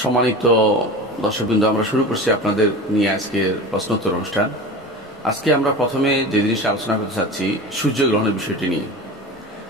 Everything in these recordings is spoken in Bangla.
সম্মানিত দর্শকবৃন্দ, আমরা শুরু করছি আপনাদের নিয়ে আজকের প্রশ্নোত্তর অনুষ্ঠান। আজকে আমরা প্রথমে যে জিনিসটা আলোচনা করতে চাচ্ছি, সূর্যগ্রহণের বিষয়টি নিয়ে।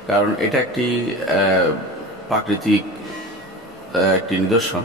কারণ এটা একটি প্রাকৃতিক একটি নিদর্শন।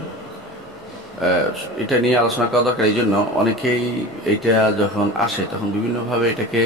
এটা নিয়ে আলোচনা করা দরকার। এই জন্য অনেকেই এটা যখন আসে, তখন বিভিন্নভাবে এটাকে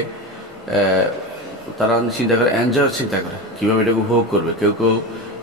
তারা চিন্তা করে এনজয় চিন্তা করে। কীভাবে এটাকে উপভোগ করবে? কেউ কেউ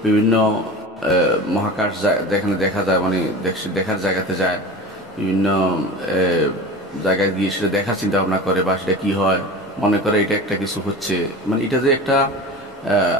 বিভিন্ন মহাকাশ যেখানে দেখা যায় মানে দেখ- দেখার জায়গাতে যায় বিভিন্ন জায়গায় গিয়ে সেটা দেখার চিন্তা ভাবনা করে বা সেটা কী হয় মনে করে এটা একটা কিছু হচ্ছে। মানে এটা যে একটা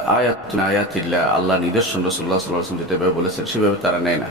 আয়াত আয়াতিল্লা আল্লাহ নিদর্শন রসুল্লাহ সাল্লাহ যেটাভাবে বলেছেন সেভাবে তারা নেয় না।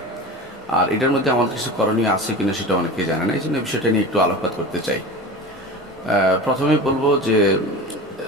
আর এটার মধ্যে আমাদের কিছু করণীয় আছে কিনা সেটা অনেকেই জানে না এই জন্য বিষয়টা নিয়ে একটু আলোকপাত করতে চাই। আহ, প্রথমেই বলব যে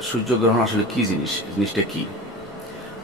সূর্যগ্রহণ আসলে কি জিনিস? জিনিসটা কি?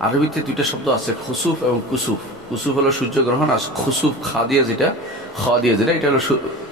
আরবিতে দুইটা শব্দ আছে, খুসুফ এবং কুসুফ। কুসুফ হলো সূর্যগ্রহণ আর খুসুফ খা দিয়ে যেটা, খ দিয়ে যেটা, এটা হলো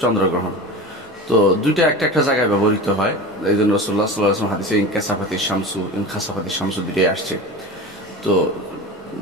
চন্দ্রগ্রহণ। তো দুইটা একটা একটা জায়গায় ব্যবহৃত হয়। এই জন্য রসোল্লা সাল্লাহ হাদিসে ইনকাসাফাতি শামসু ইনকাসাফাতি শামসু দুইটাই আসছে। তো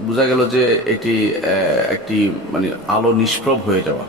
বোঝা গেল যে এটি একটি মানে আলো নিষ্প্রভ হয়ে যাওয়া।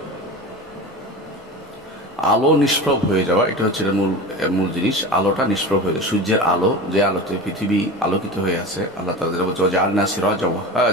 আলো নিষ্প্রভ হয়ে যাওয়া, এটা হচ্ছে মূল মূল জিনিস। আলোটা নিষ্প্রভ হয়ে যায় সূর্যের আলো, যে আলোতে পৃথিবী আলোকিত হয়ে আছে, আল্লাহ তাদের বলছে যে আলনা সিরাজ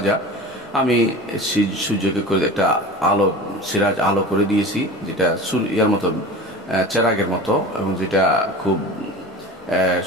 যা আমি সূর্যকে করে একটা আলো, সিরাজ আলো করে দিয়েছি, যেটা ইয়ার মতো চেরাগের মতো, এবং যেটা খুব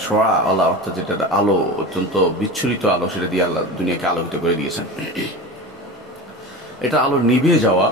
সোয়া আল্লাহ অর্থাৎ যেটা আলো, অত্যন্ত বিচ্ছুরিত আলো, সেটা দিয়ে আল্লাহ দুনিয়াকে আলোকিত করে দিয়েছেন। এটা আলো নিভে যাওয়া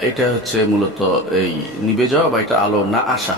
এটা হচ্ছে মূলত এই নিবে যাওয়া বা এটা আলো না আসা।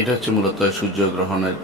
এটা হচ্ছে মূলত সূর্যগ্রহণের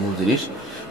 মূল জিনিস।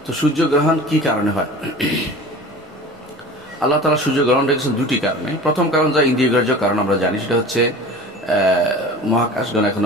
তো সূর্যগ্রহণ কি কারণে হয়? আল্লাহ তালা সূর্যগ্রহণ রেখেছেন দুটি কারণে। প্রথম কারণ যা ইন্দ্রিয়গ্রাহ্য কারণ আমরা জানি, সেটা হচ্ছে মহাকাশগণ এখন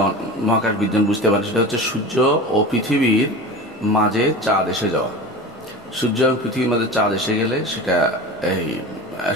মহাকাশ বিজ্ঞান বুঝতে পারে সেটা হচ্ছে সূর্য ও পৃথিবীর মাঝে চাঁদ এসে যাওয়া। সূর্য এবং পৃথিবীর মাঝে চাঁদ এসে গেলে সেটা এই,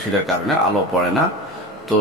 সেটার কারণে আলো পড়ে না। তো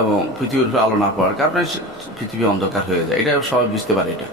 এবং পৃথিবীর উপর আলো না পড়ার কারণে পৃথিবী অন্ধকার হয়ে যায়। এটা সবাই বুঝতে পারে এটা।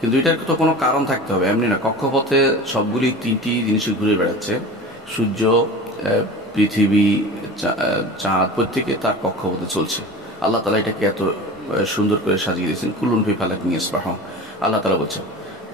কিন্তু এটার তো কোনো কারণ থাকতে হবে, এমনি না। কক্ষপথে সবগুলি তিনটি জিনিসই ঘুরে বেড়াচ্ছে। সূর্য পৃথিবী চাঁদ, প্রত্যেকে তার কক্ষপথে চলছে। আল্লাহ তালা এটাকে এত সুন্দর করে সাজিয়ে দিয়েছেন। কুলুন ফি ফালাক নিয়ে আল্লাহ তালা বলছেন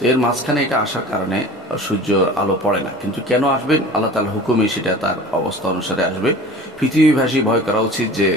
তো এর মাঝখানে এটা আসার কারণে সূর্যর আলো পড়ে না। কিন্তু কেন আসবে? আল্লাহ তালা হুকুমে সেটা তার অবস্থা অনুসারে আসবে। পৃথিবীভাষী ভয় করা উচিত যে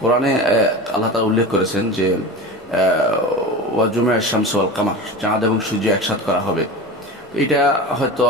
কোরআনে আল্লাহ তালা উল্লেখ করেছেন যে ওয়াজুমে শামসুয়াল কামার, চাঁদ এবং সূর্য একসাথ করা হবে। এটা হয়তো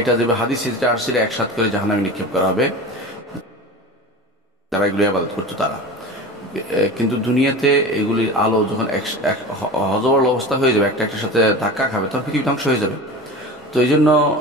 এটা যে হাদিস যেটা আসছে একসাথ করে জাহানামে নিক্ষেপ করা হবে। যারা এগুলি আবাদত করতো তারা। কিন্তু দুনিয়াতে এগুলির আলো যখন এক- এক- হ- হজবরল অবস্থা হয়ে যাবে, একটা একটার সাথে ধাক্কা খাবে, তখন পৃথিবী ধ্বংস হয়ে যাবে। তো এই জন্য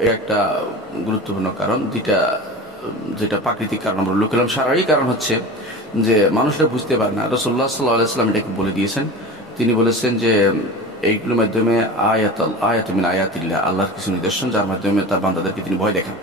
একটা গুরুত্বপূর্ণ কারণ, যেটা যেটা প্রাকৃতিক কারণ আমরা করলাম। শারীরিক কারণ হচ্ছে যে মানুষরা বুঝতে পারে না। রসোল্লা সাল্লাহ আলাইসাল্লাম এটাকে বলে দিয়েছেন। তিনি বলেছেন যে, এইগুলোর মাধ্যমে আয়াত আয়াতমিন আয়াতিল্লাহ, আল্লাহর কিছু নিদর্শন, যার মাধ্যমে তার বান্দাদেরকে তিনি ভয় দেখান।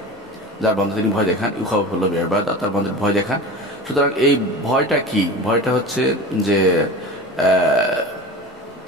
যার বান্ধব তিনি ভয় দেখান। ইউখাবুল্ল বেরবাদ তার বান্ধব ভয় দেখান। সুতরাং এই ভয়টা কি? ভয়টা হচ্ছে যে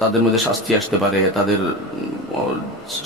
তাদের মধ্যে শাস্তি আসতে পারে, তাদের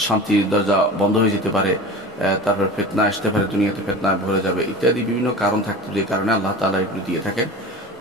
শান্তির দরজা বন্ধ হয়ে যেতে পারে তারপর ফেতনা আসতে পারে, দুনিয়াতে ফেতনা ভরে যাবে, ইত্যাদি বিভিন্ন কারণ থাকতে যে কারণে আল্লাহ তালা এগুলো দিয়ে থাকেন।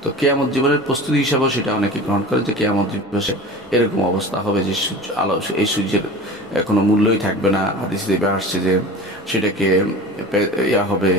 তো কেয়ামত জীবনের প্রস্তুতি হিসাবেও সেটা অনেকে গ্রহণ করে যে কেয়ামত দিবসে এরকম অবস্থা হবে যে সূর্য, আলো, এই সূর্যের কোনো মূল্যই থাকবে না। হাদিস দেবে আসছে যে, সেটাকে, ইয়া হবে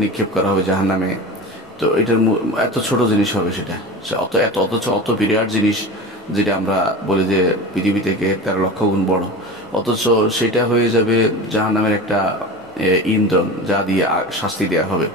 নিক্ষেপ করা হবে জাহান নামে তো এটার এত ছোট জিনিস হবে সেটা। অত, এত, অথচ অত বিরাট জিনিস যেটা আমরা বলি যে পৃথিবী থেকে তেরো লক্ষ গুণ বড়। অথচ সেটা হয়ে যাবে জাহান নামের একটা ইন্ধন যা দিয়ে শাস্তি দেওয়া হবে।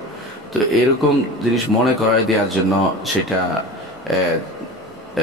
তো এরকম জিনিস মনে করায় দেওয়ার জন্য সেটা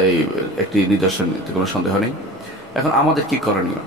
এই একটি নিদর্শন কোনো সন্দেহ নেই। এখন আমাদের কি করণীয়?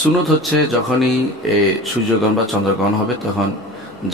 সুনত হচ্ছে যখনই সূর্যগ্রহণ বা চন্দ্রগ্রহণ হবে তখন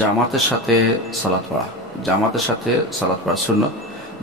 জামাতের সাথে সালাত পড়া। জামাতের সাথে সালাত পড়া শূন্য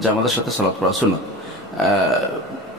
জামাতের সাথে সালাত পড়া শূন্য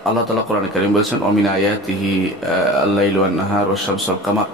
আল্লাহ তালা কোরআন করিম বলছেন, অমিন আয়াতিহি আল্লাহ নাহার ও শামসুল কামার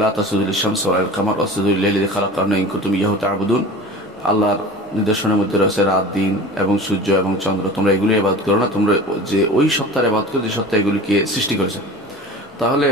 লা তাসুদুল শামস কামার ওয়াসুদুল লাইলি খালাকানা ইন কুতুম ইয়াহু তা'বুদুন। আল্লাহর নিদর্শনের মধ্যে রয়েছে রাত, দিন এবং সূর্য এবং চন্দ্র। তোমরা এগুলি ইবাদত করো না, তোমরা যে ওই সপ্তাহের ইবাদত করো, যে সপ্তাহে এগুলিকে সৃষ্টি করেছে। তাহলে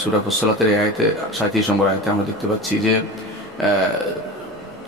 সুরা ফুসলাতের আয়তে সাঁত্রিশ নম্বর আয়তে আমরা দেখতে পাচ্ছি যে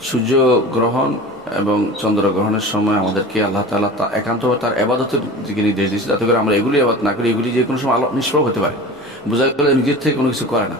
সূর্য গ্রহণ এবং চন্দ্রগ্রহণের সময় আমাদেরকে আল্লাহ তালা তা একান্তভাবে তার এবাদতের দিকে নির্দেশ দিয়েছে। যাতে করে আমরা এগুলি আবাদ না করি, এগুলি যে কোনো সময় আলো নিষ্প্রভ হতে পারে। বোঝা গেলে নিজের থেকে কোনো কিছু করে না।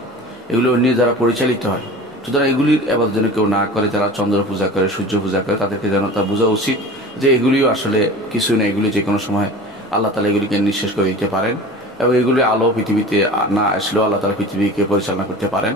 এগুলো অন্য যারা পরিচালিত হয়, সুতরাং এগুলির এবার যেন কেউ না করে, যারা চন্দ্র পূজা করে, সূর্য পূজা করে, তাদেরকে যেন তা বোঝা উচিত যে এগুলিও আসলে কিছু না, এগুলি যে কোনো সময় আল্লাহ তালা এগুলিকে নিঃশেষ করে দিতে পারেন এবং এগুলি আলো পৃথিবীতে না আসলেও আল্লাহ তালা পৃথিবীকে পরিচালনা করতে পারেন।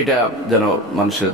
এটা যেন মানুষের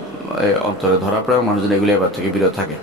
অন্তরে ধরা পড়ে এবং মানুষ যেন এগুলি এবার থেকে বিরত থাকে।